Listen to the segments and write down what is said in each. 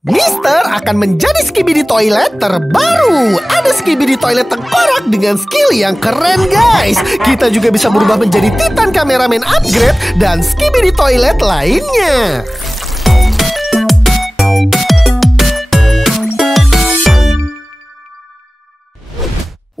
Mister akan menjadi Skibidi Toilet terbaru. Ada Skibidi Toilet tengkorak dengan skill yang keren guys. Kita juga bisa berubah menjadi Titan Kameramen Upgrade dan Skibidi Toilet lainnya.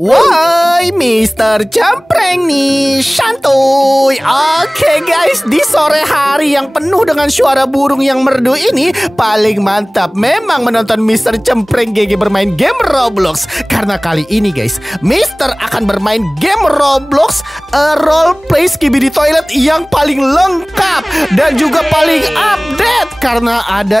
Woi, Mister Jampreng nih, santuy. Oke guys, di sore hari yang penuh dengan suara burung yang merdu ini paling mantap memang menonton Mister Cempreng GG bermain game Roblox. Karena kali ini guys, Mister akan bermain game Roblox uh, role play Skibidi Toilet yang paling lengkap dan juga paling update karena ada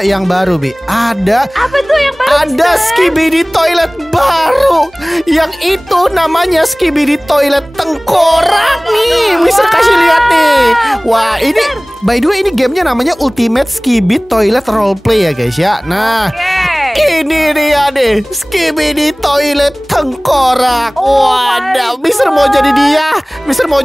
yang baru, Bi. Ada Apa tuh yang baru? ada Mister? Skibidi Toilet baru Yang itu namanya Skibidi Toilet Tengkorak nih. Bisa kasih lihat nih. Wah ini By the way ini gamenya namanya Ultimate Skibidi Toilet Roleplay ya guys ya. Nah Oke. ini dia deh Skibidi Toilet Tengkorak. Oh Waduh my Mister mau jadi dia. Mister mau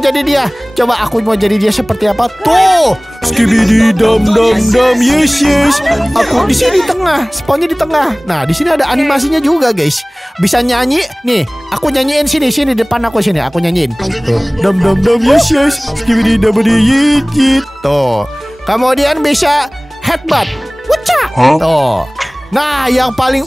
jadi dia. Coba aku mau jadi dia seperti apa? Tuh Skibidi dam dam dam. Yes yes. Aku di sini di tengah Spawnnya di tengah. Nah di sini ada animasinya juga guys. Bisa nyanyi. Nih aku nyanyiin sini Sini depan aku sini. Aku nyanyiin. Tuh. Dam dam dam. Yes yes. Skibidi dam dam yit yit Tuh Kemudian bisa headbutt Wucha Tuh Nah yang paling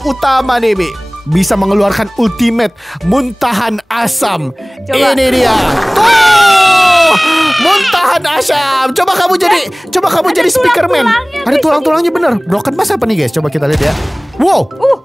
utama nih Bi bisa mengeluarkan ultimate muntahan asam. Coba. Ini dia. Tuh! Muntahan asam. Coba kamu jadi coba kamu Ada jadi speakerman. tulang-tulangnya, Ada tulang-tulangnya bener. Broken Mass apa nih guys? Coba kita lihat ya. Wow, Uh,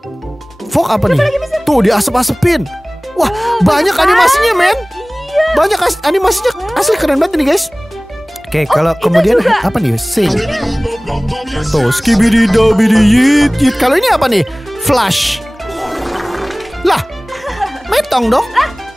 fog apa nih? lagi. Tuh diasep-asepin. Wah, banyak banyak animasinya, men. iya. Banyak as- animasinya asli keren banget nih guys. Oke, kalau itu kemudian juga. apa nih? Sing. Tuh, skibidi dabidi yit yit. Kalau ini apa nih? Flash. Lah, metong dong.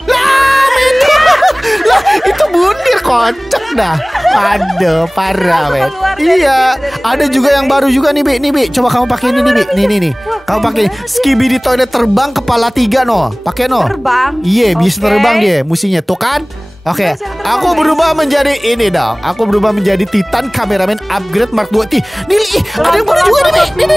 Lah, metong. lah, itu bundir kocak dah. Aduh, parah, dari Iya, ada juga yang baru juga nih, Bi. Nih, Bi. Coba kamu pakai ini nih, Bi. Nih, nih, nih. Kamu pakai skibidi toilet terbang kepala tiga, no. Pakai, no. Terbang. Iya, bisa terbang dia musinya. Tuh kan? Oke, terbang, aku berubah menjadi ini dong. Aku berubah menjadi Titan Kameramen Upgrade Mark 2. Tih, nih, ih, ada yang baru juga nih. Nih, nih,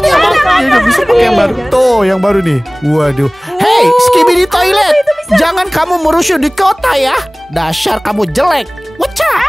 nih. Iya, iya, bisa pakai yang baru. Tuh, yang baru nih. Waduh. Hey, Skibidi Toilet. Jangan kamu merusuh di kota ya. Dasar kamu jelek. Wacah.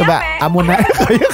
Coba kamu naik.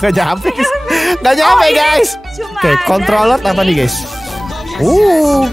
Nggak nyampe. Nggak nyampe, Oh, guys. cuma Oke, ada controller apa nih, guys? Uh.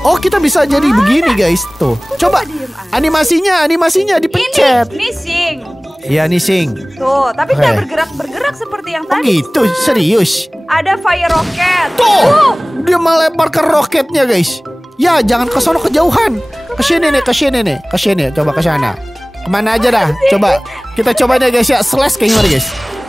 Oh, kita bisa jadi begini, guys. Tuh. Coba animasinya, animasinya dipencet. Ini, ini sing. Iya nih sing. Tuh, tapi Oke. nggak bergerak-bergerak seperti yang Oh tadi. gitu, serius. Ada fire rocket. Tuh, dia melempar ke roketnya guys. Ya, jangan ke sono kejauhan. Ke sini nih, ke sini nih, ke sini. Coba ke sana. Ke mana aja dah? Coba kita coba deh guys ya. Slash kayak gimana guys?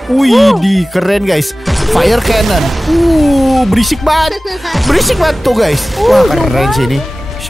Wih, di keren guys. Fire cannon. Uh, berisik banget. Berisik banget tuh guys. Wah, keren sih ini.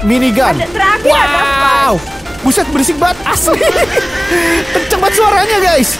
Minigun. Wow. Buset berisik banget asli. Kenceng banget suaranya guys.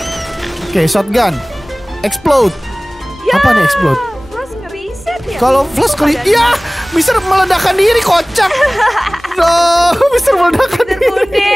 Oke, shotgun. Explode. Ya, Apa nih explode? Ya. Kalau flash kali ya bisa meledakkan diri kocak. No, bisa meledakkan diri.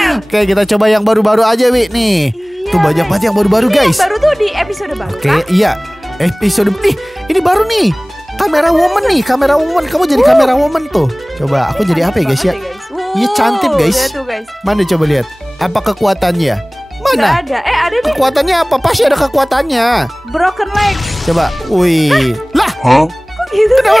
Oke, kita coba yang baru-baru aja, Wi. Nih. Iya, Tuh banyak guys. banget yang baru-baru, Ini guys. Yang baru tuh di episode baru. Oke, kan? iya. Episode nih, ini baru nih. Kamera woman nih, kamera woman. Kamu jadi kamera woman tuh. Coba aku jadi apa ya, guys ya? Banget Iya, cantik, guys. tuh, guys. Mana coba lihat. Apa kekuatannya? Mana? ada. Eh, ada nih. Kekuatannya apa? Pasti ada kekuatannya. Broken leg. Coba. Wih. Lah, Kok gitu? Kenapa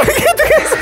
gitu guys?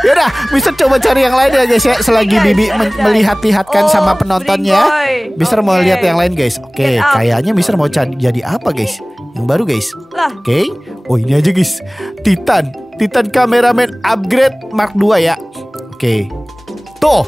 Yaudah, bisa coba cari yang lain ya guys ya Selagi Guys, Bibi melihat-lihatkan Oh, sama penontonnya. Mister mau Oke. lihat yang lain guys. Oke, out. kayaknya Mister mau jadi apa guys? Yang baru guys. Oke, oh ini aja guys. Titan, Titan Cameraman Upgrade Mark 2 ya. Oke, tuh.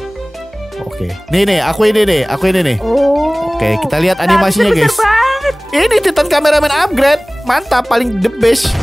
Oke, nih nih, aku ini nih, aku ini nih. Oh. Oke, kita lihat animasinya, guys. banget. Ini Titan Cameraman Upgrade. Mantap, paling the best.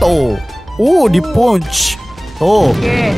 Tuh, uh di punch Tuh Oke.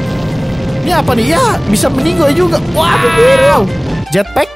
Ini apa nih? Ya, bisa meninggal juga. Wow. Jetpack?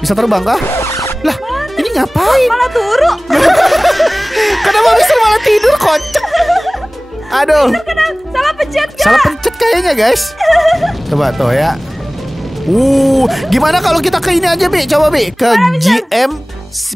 Bisa terbang kah? Lah, ini ngapain? Malah turu. Kenapa bisa malah tidur kocak? Aduh? Salah pencet kak. salah pencet kayaknya, guys. Coba tuh ya. Uh, gimana kalau kita ke ini aja, Bi? Coba, Bi. Ke GM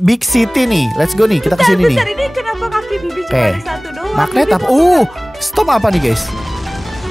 Big City nih. Let's go nih. Kita ke sini nih. bentar, ini kenapa kaki bibi cuma Oke. ada satu doang? Magnet apa? Uh, stop apa nih, guys?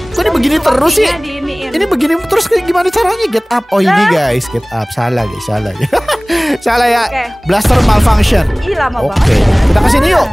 Kok ini begini terus sih? Diiniin. Ini begini terus kayak gimana caranya get up? Oh ini guys, get up. Salah guys, salah. salah ya. Oke. Blaster malfunction. Ih lama Oke. banget. jalannya. Kita ke sini yuk.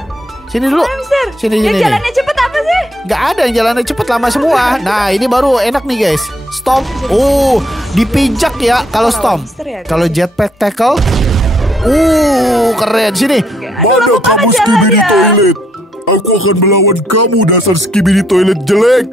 Sini dulu. Mana, Mister? Sini, Yang sini, jalannya cepet apa sih? Gak ada yang jalannya cepet lama semua. Nah ini baru enak nih guys. Stomp. Oh dipijak ya kalau stomp. Mister ya? Kalau jetpack tackle. Uh keren sini. Lama kamu skibidi toilet? Aku akan melawan kamu dasar skibidi toilet jelek.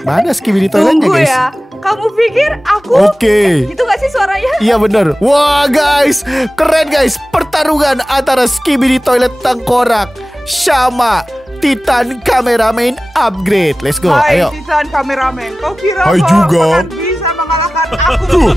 Mana skibidi toiletnya Tunggu guys? ya. Kamu pikir aku Oke. Gitu gak sih suaranya? Iya bener. Wah guys. Keren guys. Pertarungan antara Skibidi Toilet Tengkorak Sama Titan Cameraman Upgrade. Let's go. Hai Ayo. Titan kameramen, kau kira Hai juga. bisa mengalahkan aku Tuh,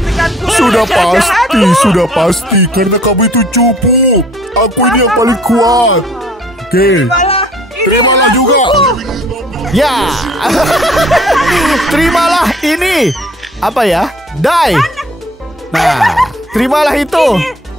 Sudah pasti, sudah pasti. Karena kamu itu cupu. Aku ini yang paling kuat. Oke. Terimalah, ini Terimalah adalah juga Ya Terimalah ini Apa ya Die Nah Terimalah itu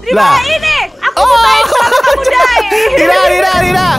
Terima Lah ini. Aku Oh. butain sama kamu dai. Tidak, tidak, tidak.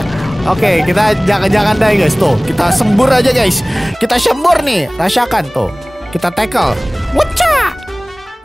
Oke, kita jangan-jangan deh guys tuh. Kita sembur aja guys. Kita sembur nih. Rasakan tuh. Kita tackle. Wacah.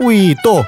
Wih, tuh.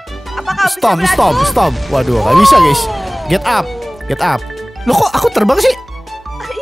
Stomp, stomp, berantem? stomp. Waduh, nggak bisa guys. Get up, get up. Loh kok aku terbang sih?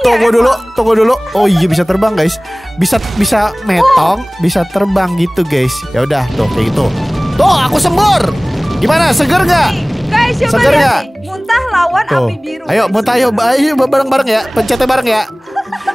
Iya, Tunggu dulu, tunggu dulu. Oh iya bisa terbang guys. Bisa bisa metong, bisa terbang gitu guys. Ya udah, tuh kayak gitu. Tuh, aku sembur. Gimana? Seger nggak? Guys, coba Seger lihat nggak? nih. Muntah lawan Tuh. api biru. Ayo, muntah ayo, ayo bareng-bareng ya. Pencetnya bareng ya.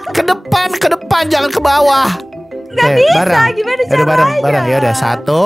Ke depan, ke depan, jangan ke bawah. Nggak Oke, bisa, bareng. gimana Yaudah, bareng, caranya? bareng. Ya udah, satu,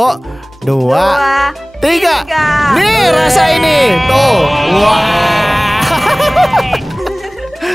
dua, Dua, tiga. tiga. Nih, rasa ini. Tuh. Wah.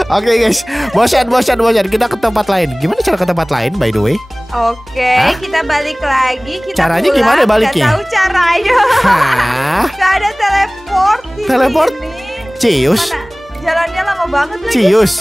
Oke guys, bosan, bosan, bosan. Kita ke tempat lain. Gimana cara ke tempat lain, by the way? Oke, Hah? kita balik lagi. Kita Caranya pulang. gimana baliknya? Nggak tahu caranya. Hah? Gak ada teleport di Teleport? sini. Cius, Mana? Jalannya lama banget lagi. cius.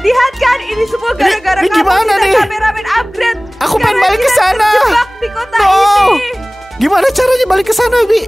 Lihat kan, ini semua gara-gara kamu gimana kita nih? kameramen upgrade. Aku pengen balik ke sana. di kota No. ini. Gimana caranya balik ke sana, Bi?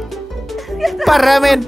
Parah, men.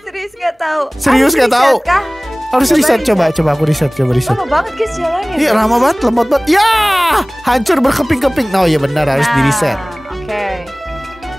Serius nggak tahu. Serius Harus nggak tahu? kah? Harus Coba riset, coba, coba aku riset, coba riset. Lama banget guys jalannya. Iya, lama banget, lemot banget. Ya, hancur berkeping-keping. Oh iya benar, harus Nah, di reset. Oke.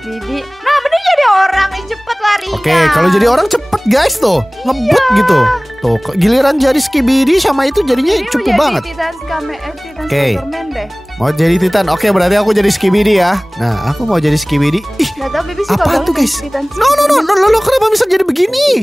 Didi. Nah, mending jadi orang nih cepet larinya. Oke, kalau jadi orang cepet guys tuh, ngebut Iya. gitu. Tuh, giliran jadi skibidi sama itu jadinya mau cukup jadi banget. Titan Skame, eh, Titan Oke. Superman deh. Mau jadi titan, oke berarti aku jadi skibidi ya. Nah, aku mau jadi skibidi. Ih, Gak tau Bibi suka banget tuh, guys? No no no, no, no, no, kenapa bisa jadi begini?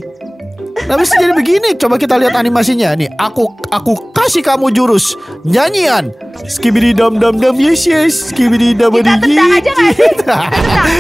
Kenapa bisa jadi begini? Coba kita lihat animasinya nih. Aku aku kasih kamu jurus nyanyian. Skibidi dam dam dam yes yes. Skibidi dam Kita tendang aja nggak sih? Tendang,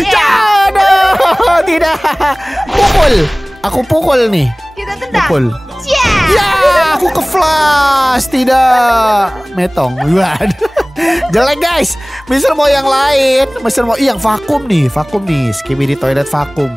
iya. Aduh, tidak. Pukul. Aku pukul nih. Kita tendang. Pukul. Cia. Ya, aku ke flash. Tidak. Metong. Waduh. Jelek guys. Mister mau yang lain. Mister mau Ih, yang vakum nih. Vakum nih. Skibidi toilet vakum.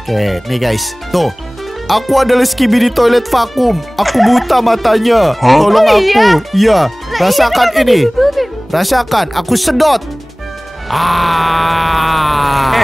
Oke, nih guys. Tuh. Aku adalah skibidi toilet vakum. Aku buta matanya. Tolong Oh, aku. Iya. Rasakan kenapa ini. Rasakan. Aku sedot. Ah.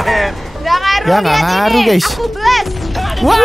Gak ngaruh Ya, nggak lihat ngaruh, ini. guys. Aku blast. Wah.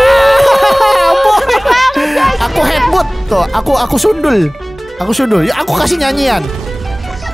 aku headbutt tuh. Aku aku sundul. Aku sundul. Ya, aku kasih nyanyian.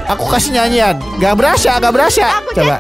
Aku kasih nyanyian. Gak berasa, gak berasa. Aku Coba.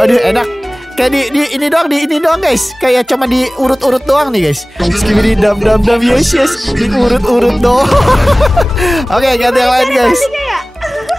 Aduh, enak. Kayak di, di ini doang, di ini doang guys. Kayak cuma diurut-urut doang nih guys. Skibidi dam dam dam yes yes. Diurut-urut doang. Oke, ganti yang lain guys.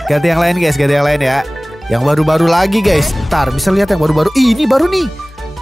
Ganti yang lain guys, ganti yang lain ya. Yang baru-baru lagi guys. Ntar bisa lihat yang baru-baru. Ih, ini baru nih.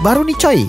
Baru nih coy.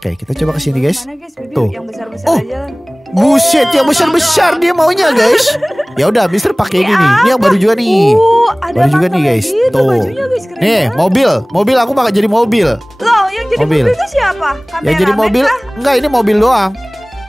Oke, kita coba guys. Mana guys? Tuh. Yang besar-besar Oh. aja lah. Buset, yang besar-besar dia maunya guys. Ya udah, Mister pakai ini nih. Ini yang baru juga nih. Uh, ada Baru juga nih guys. gitu Tuh. guys, Nih, mobil. Mobil aku bakal jadi mobil. Loh, yang jadi Mobil. mobil, itu siapa? Ya jadi Kameramen mobil. kah? Enggak, ini mobil doang.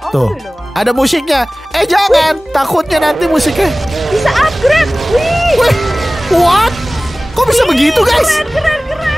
Oh, Tuh. mobil doang. Ada musiknya. Eh jangan, takutnya nanti musiknya. Bisa upgrade. Wih. Wih, what? Kok bisa begitu guys? Keren, keren, keren.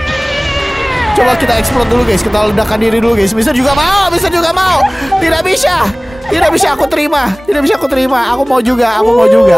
Coba kita explode dulu guys, kita ledakan diri dulu guys. Mister juga mau, Mister juga mau. Tidak bisa, tidak bisa aku terima, tidak bisa aku terima. Aku mau juga, aku mau juga.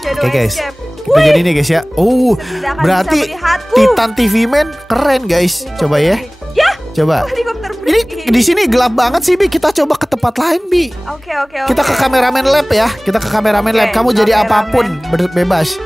Oke guys, Escape. kita jadi ini guys ya. Oh, berarti. Titan TV Man keren guys. Coba ya, Ya, coba. Ini di sini gelap banget sih bi. Kita coba ke tempat lain bi. Oke, oke, oke. Kita ke kameramen lab ya. Kita ke kameramen lab. Kamu jadi apa pun bebas.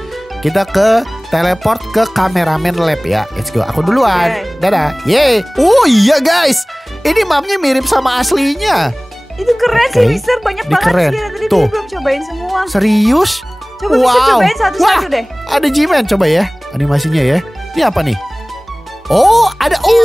Kita ke teleport ke kameramen lab ya. Let's go. Aku duluan. Oke. Dadah. Yeay. Oh iya guys. Ini mapnya mirip sama aslinya. Itu keren Oke. sih Mister banyak banget keren. sih tadi Tuh. Belum cobain semua. Serius? Coba Mister cobain satu-satu deh. Ada G-Man coba ya animasinya ya. Ini apa nih? Oh, ada U.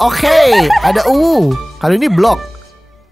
Oke, ada U. Kalau ini blok.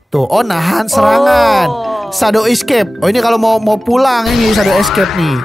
Tuh, oh nahan serangan. Oh. Shadow escape. Oh, ini kalau mau mau pulang ini shadow escape nih.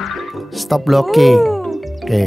Stop blocking. Uh. Oke.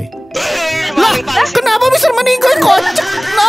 Lah, kenapa Mister meninggal kocak? No,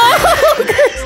guys.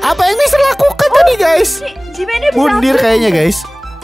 Apa yang Mister lakukan tadi, guys? Bisa upgrade. kayaknya, guys.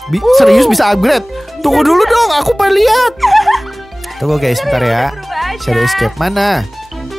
Bi- serius bisa upgrade. Tunggu dulu dong, aku pengen lihat. Tunggu guys, bentar ya. Shadow escape mana?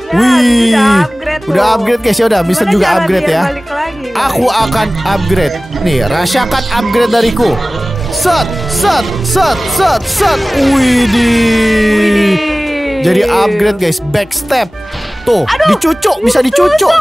Ya, Wih, udah upgrade. Udah upgrade guys ya udah, Mister Gimana juga upgrade ya. lagi, Aku akan upgrade. Nih, rasakan upgrade dariku. Set, set, set, set, set. Widih. Jadi upgrade guys, backstep. Tuh, Aduh, dicucuk, bisa dicucuk.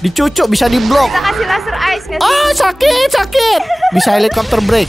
Dicucuk, bisa diblok. Kita kasih laser sih? Ah, sakit, sakit. Bisa helikopter break.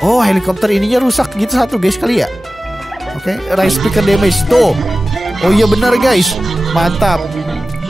Oh, helikopter ininya rusak gitu satu guys kali ya. Oke, rise speaker damage tuh. Oh iya benar guys. Mantap.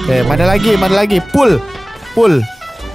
Oke, mana lagi? Mana lagi? Pull. Pull.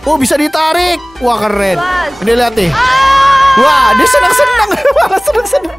Oh, bisa ditarik. Wah, keren. Ini lihat nih. Wah, dia senang-senang. Malah senang-senang.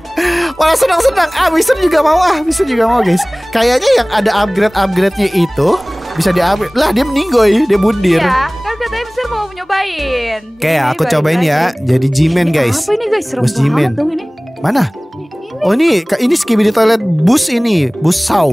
Malah senang-senang. Ah, Mister juga mau ah. Mister juga mau, guys. Kayaknya yang ada upgrade-upgrade-nya itu bisa di-upgrade. Lah, dia meninggoy, dia bundir. Iya, katanya Mister mau nyobain. Oke, Jadi aku cobain ya. Jadi Ini guys. Apa ini guys? Serem Jimin. banget dong ini. Mana? Ini Oh ini ka- ini skibidi toilet bus ini, bus saw.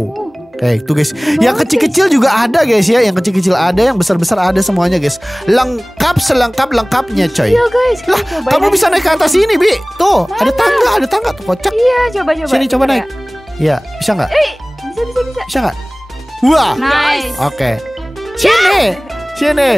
Oke, tuh guys. Yang kecil-kecil juga ada guys ya, yang kecil-kecil ada, yang besar-besar ada semuanya guys. Lengkap selengkap lengkapnya coy. Iya guys, Lah, kamu bisa naik ke atas ini, Bi. Tuh, ada tangga, ada tangga tuh kocak. Iya, coba coba. Sini coba naik. Iya, bisa nggak? Eh, bisa bisa bisa. Bisa nggak? Wah. Nice. Oke. Sini. Sini.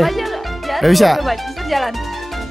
Nggak bisa. Coba, jalan.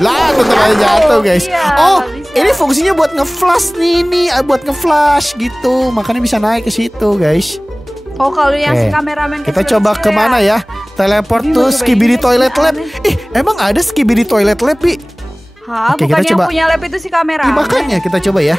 Lah, tetap aja jatuh guys. Iya, oh, ini fungsinya buat ngeflash nih, nih ah, buat ngeflash gitu. Makanya bisa naik ke situ, guys. Oh, kalau yang Oke. si kameramen Kita coba ke mana ya? Teleport Ini to mau coba Skibidi ini Toilet Lab. Ih, emang ada Skibidi Toilet Lab, Bi? Hah, Oke, bukan kita yang coba. punya lab itu si kamera. Ih, makanya kita coba ya.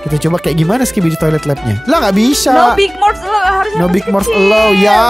Kita coba kayak gimana Skibidi Toilet Labnya? Lah nggak bisa. No big morphs lo harusnya No big morph allow ya.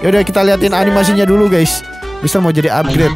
Yaudah kita liatin Bisa. animasinya dulu guys. Bisa mau jadi upgrade.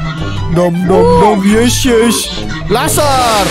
Dom dom dom yes yes. Laser.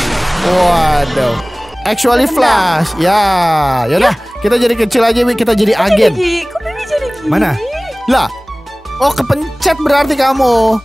Waduh. Actually flash. Ya. Yaudah kita jadi kecil aja Bi. Kita jadi agen. Kok jadi gini? Mana? Lah. Oh kepencet berarti kamu.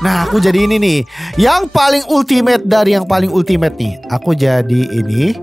Nah aku jadi ini nih. Yang paling ultimate dari yang paling ultimate nih. Aku jadi ini.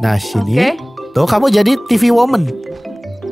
Nah sini. Tuh kamu jadi TV woman.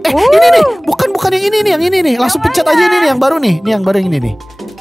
Eh ini nih. Bukan bukan yang ini nih. Yang ini nih. Langsung pencet aja ini nih. Yang baru nih. Nih yang baru yang ini nih.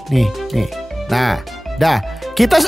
Nih nih. Nah. Dah. Kita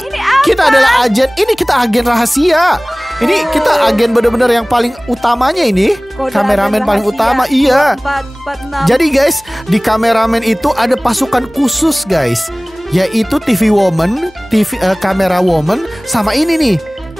kita adalah agen. Ini kita agen rahasia. Ini kita agen bener-bener yang paling utamanya ini. Kode Kameramen paling utama. Iya. Empat, empat, enam. Jadi guys, di kameramen itu ada pasukan khusus guys, yaitu TV woman, TV eh, kamera woman, sama ini nih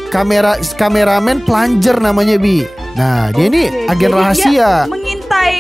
kamera kameramen plunger namanya bi. Nah dia ini agen jadi rahasia. dia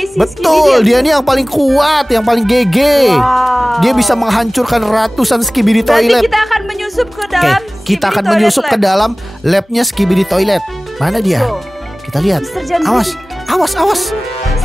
si Betul, dia ini yang paling kuat, yang paling GG. Wow. Dia bisa menghancurkan ratusan skibidi Berarti toilet. kita akan menyusup ke dalam kita Skibidi akan Toilet menyusup ke dalam labnya skibidi toilet. Mana dia? Tuh. Kita lihat. Awas, awas, awas.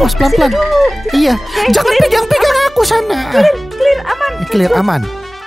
Awas pelan-pelan. Iya, jangan clear. pegang-pegang aku sana. Clear, clear, aman. Ini clear aman.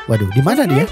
Waduh, di mana dia?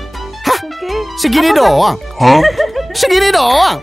Oke. Segini doang. Segini doang.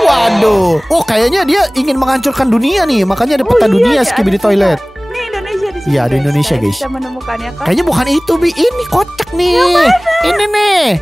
Waduh. Oh, kayaknya dia ingin menghancurkan dunia nih. Makanya ada peta Oh, iya, dunia Skibidi ada Toilet. Ini Indonesia di sini. Iya, ada guys. Indonesia, guys. Bisa menemukannya kan? Kayaknya bukan itu, Bi. Ini kocak nih. Ini nih.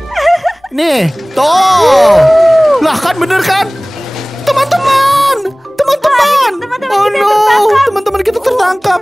Nih, tuh. Lah kan bener kan? Teman-teman. Teman-teman. Oh kita no, teman-teman kita tertangkap.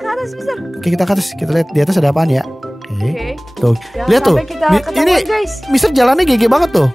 Oke, kita ke atas. Kita lihat di atas ada apaan ya? Oke. Oke. Tuh, Jangan lihat tuh. kita Ini guys. Mister jalannya GG banget tuh.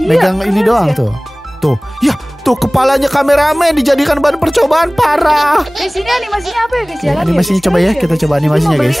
Iya, Megang ini keren doang ya. tuh. Tuh, ya, tuh kepalanya kameramen dijadikan bahan percobaan parah. Guys, ini animasinya apa ya, guys? Oke, Jalan animasinya guys. coba ya, kita coba animasinya guys.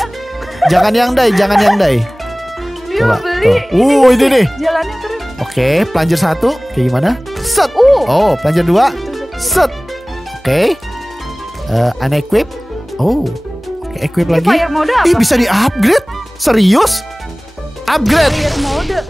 Jangan yang dai, jangan yang dai. Coba. Tuh. Uh, ini nih. Jalannya keren. Oke, plunger satu, kayak gimana? Set. Uh. Oh, plunger dua, set. Oke. Eh, unequip. Oh. Oke, equip Ini lagi. fire mode apa? Ih, bisa di-upgrade? Serius? Upgrade.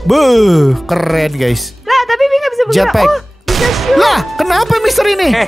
Beuh, keren guys. Lah, tapi Bibi nggak bisa bergerak. Jetpack. Oh, bisa shoot. Lah, kenapa Mister ini?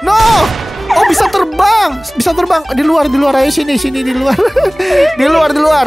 No, Oh bisa terbang, bisa terbang di luar di luar ayo sini sini di luar, di luar di luar.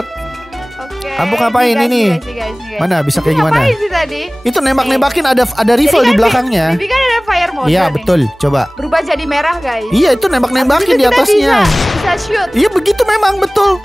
Oke. Kamu ngapain Nih, guys, ini? nih, nih, guys, nih, guys. Mana bisa kayak gimana? Sih tadi? Itu nembak nembakin ada ada rifle Jadi di kan belakangnya. Bibi kan ada fire mode. Iya nih. betul, coba. Berubah jadi merah guys. Iya itu nembak nembakin di atasnya. Bisa, bisa shoot. Iya begitu memang betul.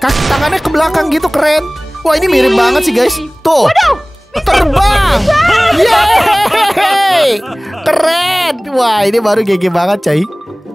Kaki tangannya ke belakang gitu keren. Wah ini mirip Wih. banget sih guys. Tuh. Terbang. Yeay. Keren. Wah ini baru GG banget coy.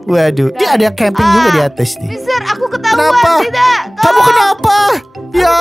Waduh. Ini ada camping juga di atas nih. Mister, aku ketahuan Kenapa? tidak. Kamu kenapa? Ya,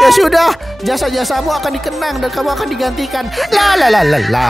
ya sudah. Jasa-jasamu akan dikenang dan kamu akan digantikan. La la la la la.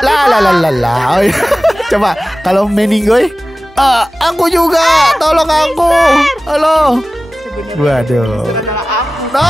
La la la la la. Oh. Coba kalau meninggoy. Ah, aku juga. Tolong aku. Halo. Waduh. No.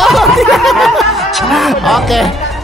Oke.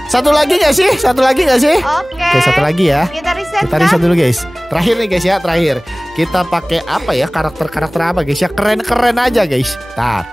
Satu lagi gak sih? Satu lagi gak sih? Oke. Oke, satu lagi ya. Kita riset Kita kan? riset dulu guys. Terakhir nih guys ya, terakhir. Kita pakai apa ya? Karakter-karakter apa guys ya? Keren-keren aja guys. Tar.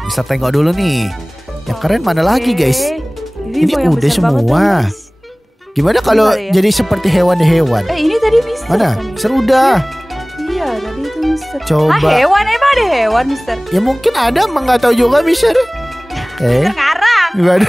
Bisa tengok dulu nih. Yang keren mana lagi guys? Ini, Ini udah semua. Gimana kalau ya? jadi seperti hewan-hewan? Eh ini tadi Mister Mana? kan? Seru dah. Iya tadi itu Mister. Coba. Ah hewan emang ada hewan Mister. Ya mungkin ada, emang nggak tahu juga bisa deh. Eh, Sekarang. gimana?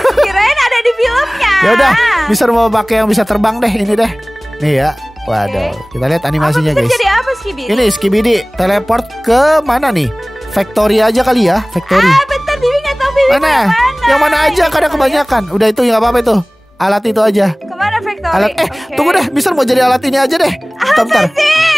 Filmnya. Ya udah, bisa mau pakai yang bisa terbang deh ini deh. Nih ya. Waduh, kita lihat animasinya Apa Mister guys. jadi apa Skibi? Ini Skibidi teleport ke mana nih? Factory aja kali ya, factory. Ah bentar Bibi nggak tahu Bibi mana? Yang mana aja karena kebanyakan. Udah itu nggak apa-apa itu. Alat itu aja. Ke mana factory? Alat eh Oke. tunggu deh, Mister mau jadi alat ini aja deh. Bentar, bentar.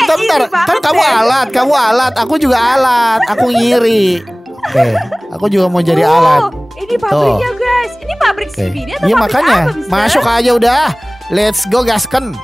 Bentar, Kan kamu deh. alat, kamu alat, aku juga alat. Aku ngiri. Oke, aku juga mau jadi Oh, alat. Ini pabriknya guys. Ini pabrik Oke. Skibi atau Iya pabrik makanya, apa, masuk aja udah. Let's go gasken.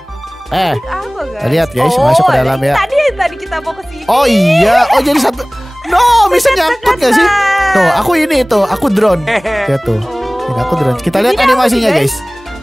Eh, apa guys? Lihat, guys, oh, masuk ke dalam ya. Tadi tadi kita mau ke sini. oh iya, oh jadi satu. No, bisa nyangkut gak sih? Tuh, aku ini tuh, aku drone. Ya tuh. Ini aku drone. Kita lihat animasinya sih, guys.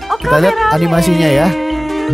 Oh, Kita lihat animasinya ya.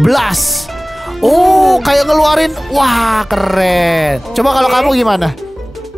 Blast. Oh, kayak ngeluarin. Wah, keren. Coba kalau kamu gimana?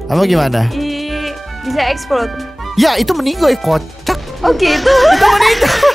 Kamu gimana? Ih, bisa explode. Ya, itu meninggoy kocak. Oh gitu. Itu meninggoy.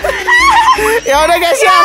ya udah guys ya.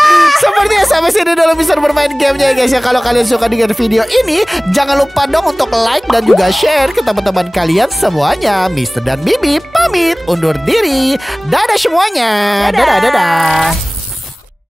Sepertinya sampai sini dulu bisa bermain gamenya ya guys ya. Kalau kalian suka dengan video ini, jangan lupa dong untuk like dan juga share ke teman-teman kalian semuanya. Mister dan Bibi pamit undur diri. Dadah semuanya. Dadah. dadah. dadah.